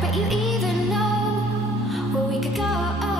but you even know where we could go.